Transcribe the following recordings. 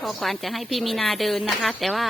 พอควานจะให้พี่มีนาเดินนะคะ แต่ว่า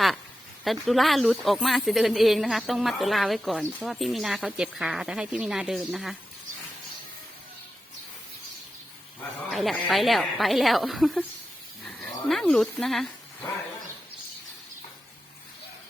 ตันตุล่าหลุดออกมาจะเดินเองนะคะ ต้องมัดตุลาไว้ก่อนเพราะว่าพี่มีนาเขาเจ็บขาแต่ให้พี่มีนาเดินนะคะ ไปแล้วไปแล้วไปแล้ว นั่งหลุดนะคะ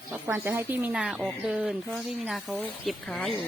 พอควานจะให้พี่มีนาออกเดิน เพราะว่าพี่มีนาเขาเจ็บขาอยู่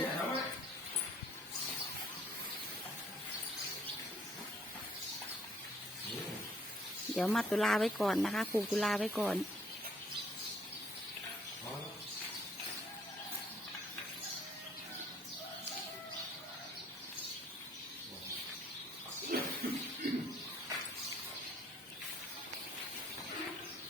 เดี๋ยวมัดตุลาไว้ก่อนนะคะผูกตุลาไว้ก่อน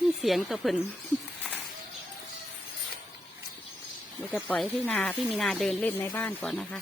นี่เสียงตัวเพิ่นเดี๋ยวจะปล่อยพี่นา พี่มีนาเดินเล่นในบ้านก่อนนะคะ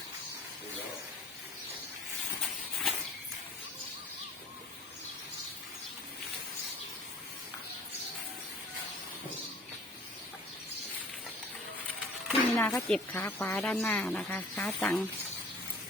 พี่มีนาเจ็บขาขวาด้านหน้านะคะ ขาจัง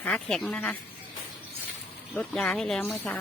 ขาแข็งนะคะลดยาให้แล้วเมื่อเช้า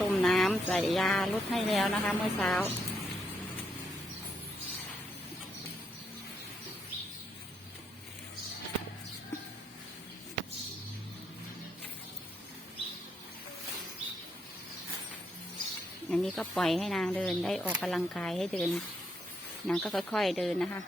ต้มน้ำใส่ยาลดให้แล้วนะคะ เมื่อเช้า อันนี้ก็ปล่อยให้นางเดินได้ออกกำลังกายให้เดิน นางก็ค่อย ๆเดินนะคะ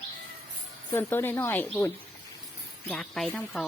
ส่วนตัวน้อยๆบุญอยากไปน้ำเขา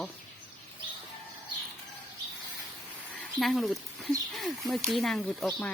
นางหลุด เมื่อกี้นางหลุดออกมา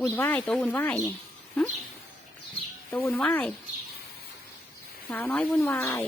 วุ่นวายตัววุ่นวายเนี่ยตัววุ่นวายสาวน้อยวุ่นวาย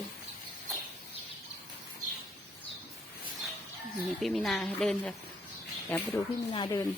นี่พี่มีนาเดินค่ะ เดี๋ยวไปดูพี่มีนาเดิน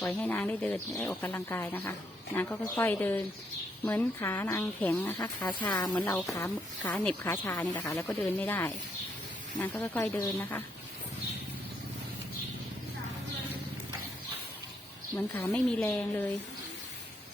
ปล่อยให้นางได้เดินได้ออกกำลังกายนะคะ นางก็ค่อย ๆเดิน เหมือนขานางแข็งนะคะ ขาชาเหมือนเราขาขาเหน็บขาชานี่แหละค่ะ แล้วก็เดินไม่ได้ นางก็ค่อย ๆเดินนะคะ เหมือนขาไม่มีแรงเลย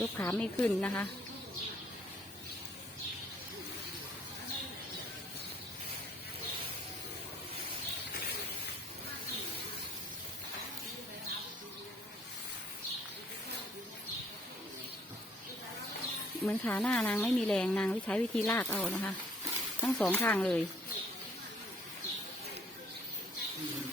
ยกขาไม่ขึ้นนะคะ เหมือนขาหน้านางไม่มีแรงนางใช้วิธีลากเอานะคะ ทั้งสองข้างเลย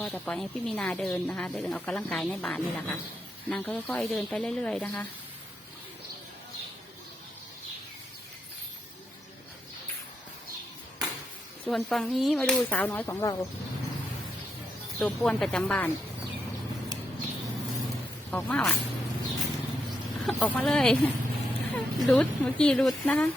ก็จะปล่อยให้พี่มีนาเดินนะคะ เดินออกกำลังกายในบ้านนี่แหละค่ะนางค่อยๆเดินไปเรื่อย ๆ นะคะส่วนฝั่งนี้มาดูสาวน้อยของเรา ตัวป้วนประจำบ้าน ออกมาว่ะ ออกมาเลยหลุดเมื่อกี้หลุดนะคะ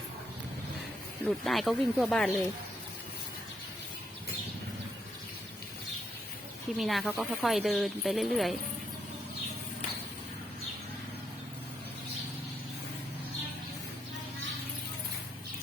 หลุดได้ก็วิ่งทั่วบ้านเลย พี่มีนาเขาก็ค่อยๆเดินไปเรื่อยๆ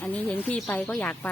อันนี้เห็นพี่ไปก็อยากไป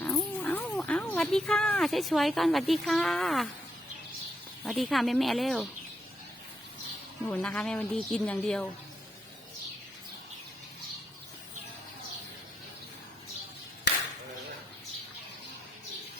เอาเอาเอาสวัสดีค่ะช่วยๆก่อนสวัสดีค่ะสวัสดีค่ะแม่แม่เร็วหนุนนะคะแม่วันดีกินอย่างเดียว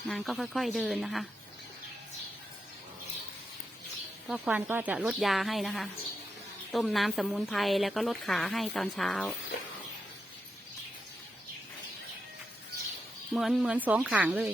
นางก็ค่อยๆเดินนะคะ ก็ควานก็จะลดยาให้นะคะ ต้มน้ำสมุนไพรแล้วก็ลดขาให้ตอนเช้า เหมือนเหมือนสองขางเลย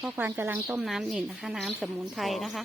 พ่อควานกำลังต้มน้ำนี่นะคะ น้ำสมุนไพรนะคะ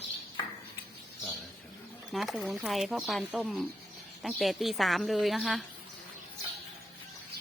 น้ำสมุนไพรพ่อควานต้มตั้งแต่ตีสามเลยนะคะ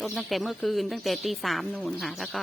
ต้มตั้งแต่เมื่อคืนตั้งแต่ตีสามนู่นค่ะ แล้วก็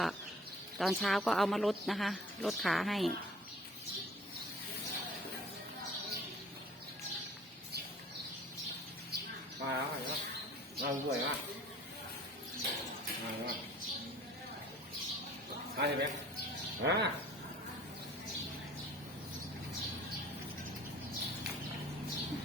ตอนเช้าก็เอามาลดนะคะ ลดขาให้ไปมาแล้วมาแล้วมาด้วยมามาแล้วมาใช่ไหมมา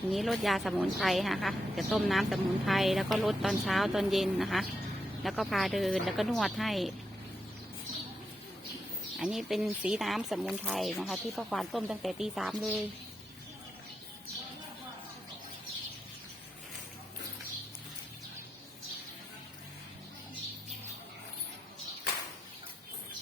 อันนี้ลดยาสมุนไพรนะคะ จะต้มน้ำสมุนไพรแล้วก็ลดตอนเช้าตอนเย็นนะคะ แล้วก็พาเดินแล้วก็นวดให้ อันนี้เป็นสีน้ำสมุนไพรนะคะ ที่พ่อควานต้มตั้งแต่ตีสามเลย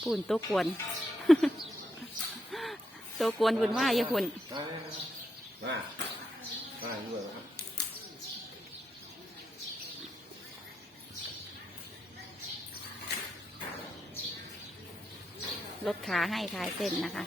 ปุ่นตัวกวน ตัวกวนวุ่นวาอย่าพุ่นมามาด้วยมา ลดขาให้คลายเส้นนะคะ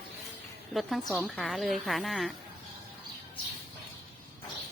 ลดทั้งสองขาเลยขาหน้า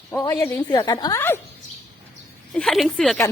โอ้ยอย่าดึงเสือกันเอ้ยอย่าดึงเสือกัน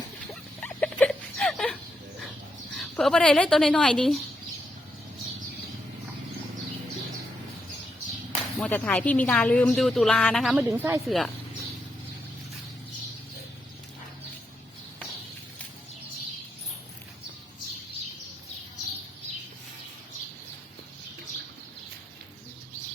เผื่อประเดี๋ยวเลยตัวน้อยๆดีมัวแต่ถ่ายพี่มีนาลืมดูตุลานะคะ มาดึงไส้เสือ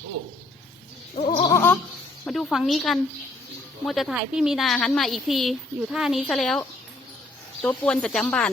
โอ้โอ้โอ้โอ้มาดู ฝั่งนี้กันมัวแต่ถ่ายพี่มีนาหันมาอีกที อยู่ท่านี้ซะแล้ว ตัวปวนประจำบ้าน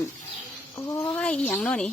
โอ้ยอหย่างโน่นนี่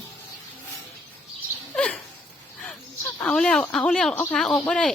เอาแล้ว เอาแล้ว เอาขาออกบ่ได้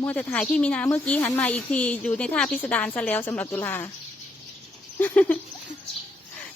มัวแต่ถ่ายพี่มีนาเมื่อกี้หันมาอีกที อยู่ในท่าพิสดารซะแล้วสำหรับตุลา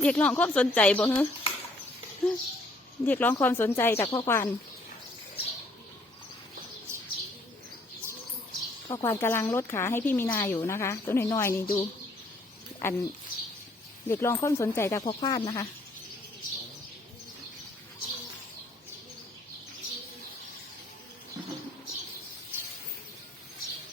เรียกร้องความสนใจบ่เฮ้เรียกร้องความสนใจจากพ่อควาน พ่อควานกำลังลดขาให้พี่มีนาอยู่นะคะ ตัวน้อยๆนี่ดู อันเรียกร้องความสนใจจากพ่อควานนะคะ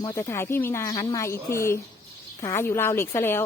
มัวแต่ถ่ายพี่มีนาหันมาอีกที ขาอยู่ราวเหล็กซะแล้ว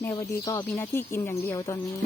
แนวดีก็มีหน้าที่กินอย่างเดียวตอนนี้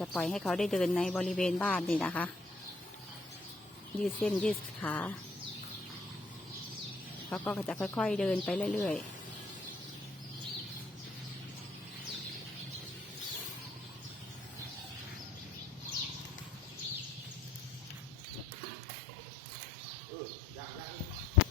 จะปล่อยให้เขาได้เดินในบริเวณบ้านนี่นะคะ ยืดเส้นยืดขาเขาก็จะค่อย ๆเดินไปเรื่อยๆ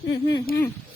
อืมอืม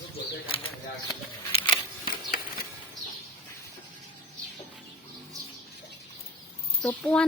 ตัวป้วน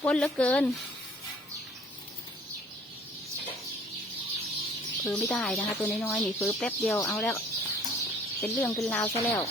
ป้วนเหลือเกินเฟือไม่ได้นะคะ ตัวน้อยๆนี่เฟือแป๊บเดียวเอาแล้ว เป็นเรื่องเป็นราวซะแล้ว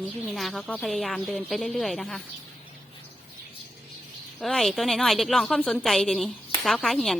นี่พี่มีนาเขาก็พยายามเดินไปเรื่อยๆนะคะ เอ้ย ตัวหน่อยๆเด็กลองความสนใจดินี่สาวขาเหียน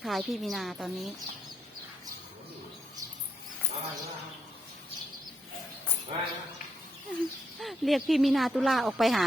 กทายพี่มีนาตอนนี้ เรียกพี่มีนาตุลาออกไปหา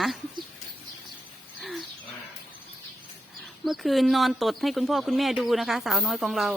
เมื่อคืนนอนตดให้คุณพ่อคุณแม่ดูนะคะ สาวน้อยของเรา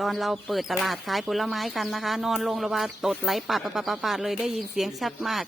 ตอนเราเปิดตลาดขายผลไม้กันนะคะ นอนลงระว่าตดไหลปาดปาดปาดปาดปาดเลยได้ยินเสียงชัดมาก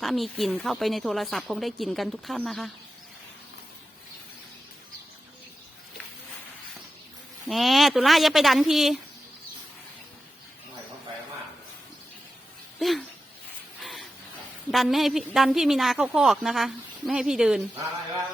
ถ้ามีกลิ่นเข้าไปในโทรศัพท์คงได้กลิ่นกันทุกท่านนะคะ แหน่ตุลาอย่าไปดันพี่ดันไม่ให้พี่ดันพี่มีนาเข้าคอกนะคะ ไม่ให้พี่เดินมาอะไรมา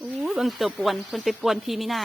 อู้ยเบังเตอปวนคนไปปวนพี่มีนา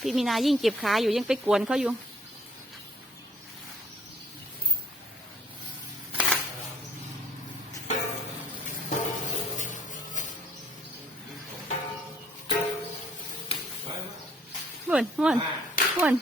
พี่มีนายิ่งเจ็บขาอยู่ยังไปกวนเขาอยู่ นหุ่นหุ่น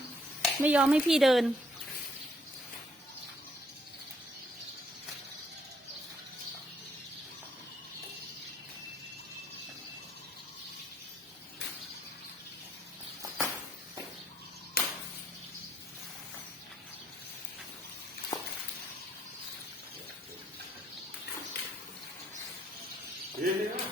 ไม่ยอมให้พี่เดิน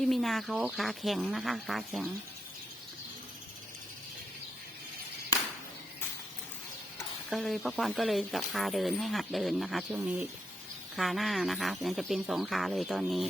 พี่มีนาเขาขาแข็งนะคะ ขาแข็ง ก็เลยพ่อพรก็เลยจะพาเดินให้หัดเดินนะคะ ช่วงนี้ขาหน้านะคะมันจะเป็นสองขาเลยตอนนี้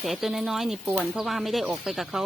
แต่ตัวน้อยๆนี่ป่วน เพราะว่าไม่ได้ออกไปกับเขา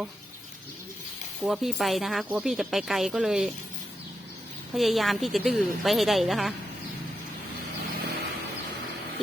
กลัวพี่ไปนะคะ กลัวพี่จะไปไกลก็เลย พยายามที่จะดื้อไปให้ได้นะคะ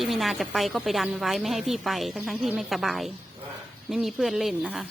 พี่มีนาจะไปก็ไปดันไว้ไม่ให้พี่ไป ทั้งทั้งๆที่ไม่สบาย ไม่มีเพื่อนเล่นนะคะ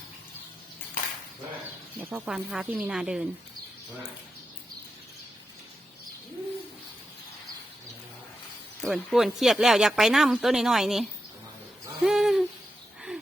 เดี๋ยวพ่อควานพาพี่มีนาเดิน ส่วนป่วนเครียดแล้วอยากไปน้ำตัวน้อยๆนี่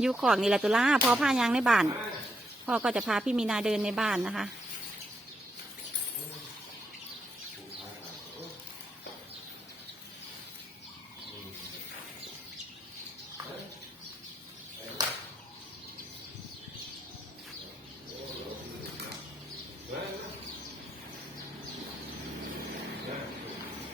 อยู่ของนี่แหละตุลาพอพายางในบ้าน พ่อก็จะพาพี่มีนาเดินในบ้านนะคะ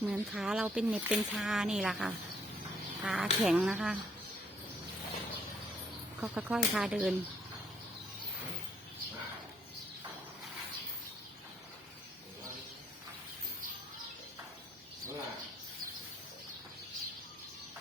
เหมือนขาเราเป็นเน็บเป็นชานี่แหละค่ะ ขาแข็งนะคะ ก็ค่อยๆพาเดิน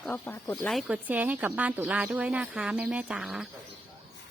ก็ฝากกดไลค์กดแชร์ให้กับบ้านตุลาด้วยนะคะ แม่แม่จ๋า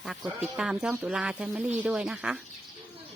ฝากกดติดตามช่องตุลาแฟมิลี่ด้วยนะคะ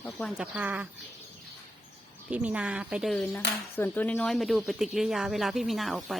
ก็ควรจะพา พี่มีนาไปเดินนะคะ ส่วนตัวน้อยๆมาดูปฏิกิริยาเวลาพี่มีนาออกไป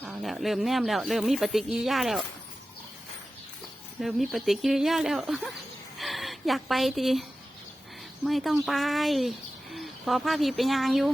เอาแล้วเริ่มแนมแล้ว เริ่มมีปฏิกิริยาแล้ว เริ่มมีปฏิกิริยาแล้ว อยากไปทีไม่ต้องไป พอพาพี่ไปยางอยู่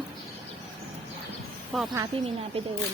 พอพาพี่มีนาไปเดิน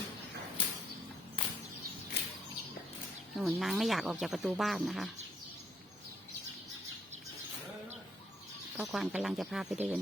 โน่นนางไม่อยากออกจากประตูบ้านนะคะ ก็ควานกำลังจะพาไปเดิน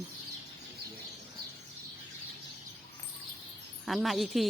หันมาอีกที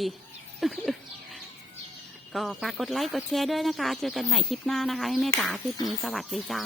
ก็ฝากกดไลค์กดแชร์ด้วยนะคะ เจอกันใหม่คลิปหน้านะคะแม่จ๋าคลิปนี้สวัสดีจ้า